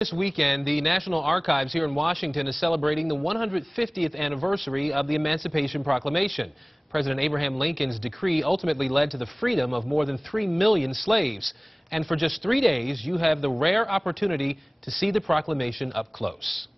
This weekend, the National Archives here in Washington is celebrating the 150th anniversary of the Emancipation Proclamation. President Abraham Lincoln's decree ultimately led to the freedom of more than 3 million slaves. And for just three days, you have the rare opportunity to see the proclamation up close.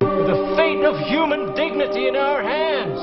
The fate of human dignity in our hands.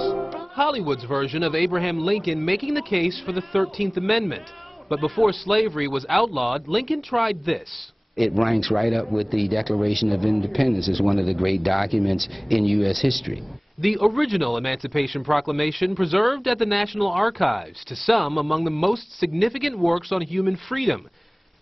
Hollywood's version of Abraham Lincoln making the case for the 13th Amendment. But before slavery was outlawed, Lincoln tried this. It ranks right up with the Declaration of Independence as one of the great documents in U.S. history. The original Emancipation Proclamation preserved at the National Archives, to some among the most significant works on human freedom.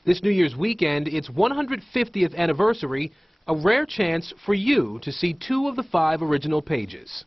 This New Year's weekend, its 150th anniversary, a rare chance for you to see two of the five original pages.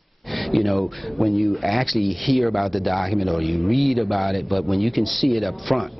You know, when you actually hear about the document or you read about it, but when you can see it up front,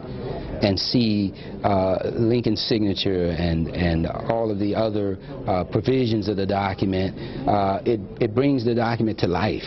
and see uh, Lincoln's signature and, and all of the other uh, provisions of the document, uh, it, it brings the document to life.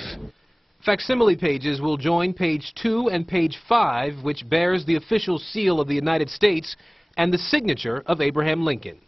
Facsimile pages will join page 2 and page 5, which bears the official seal of the United States and the signature of Abraham Lincoln.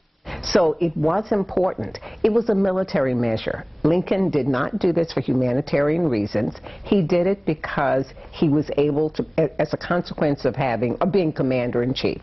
So it was important. It was a military measure. Lincoln did not do this for humanitarian reasons. He did it because he was able to, as a consequence of having, of being commander-in-chief.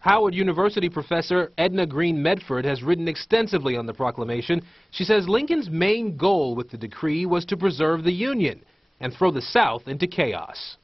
Howard University professor Edna Green Medford has written extensively on the proclamation. She says Lincoln's main goal with the decree was to preserve the Union and throw the South into chaos.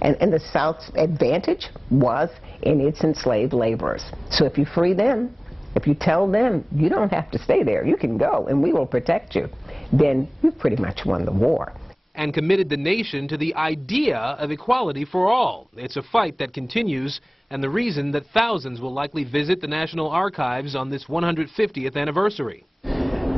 And, and the South's advantage was in its enslaved laborers. So if you free them, if you tell them you don't have to stay there, you can go and we will protect you, then you've pretty much won the war. And committed the nation to the idea of equality for all. It's a fight that continues and the reason that thousands will likely visit the National Archives on this 150th anniversary.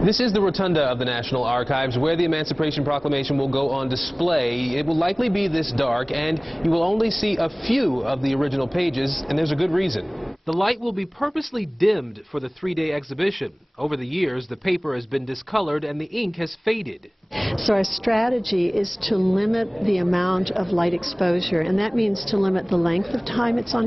This is the rotunda of the National Archives where the Emancipation Proclamation will go on display. It will likely be this dark and you will only see a few of the original pages and there's a good reason. The light will be purposely dimmed for the three-day exhibition. Over the years, the paper has been discolored and the ink has faded. So our strategy is to limit the amount of light exposure, and that means to limit the length of time it's on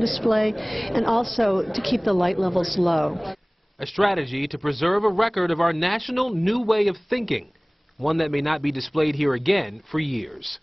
display and also to keep the light levels low. A strategy to preserve a record of our national new way of thinking, one that may not be displayed here again for years.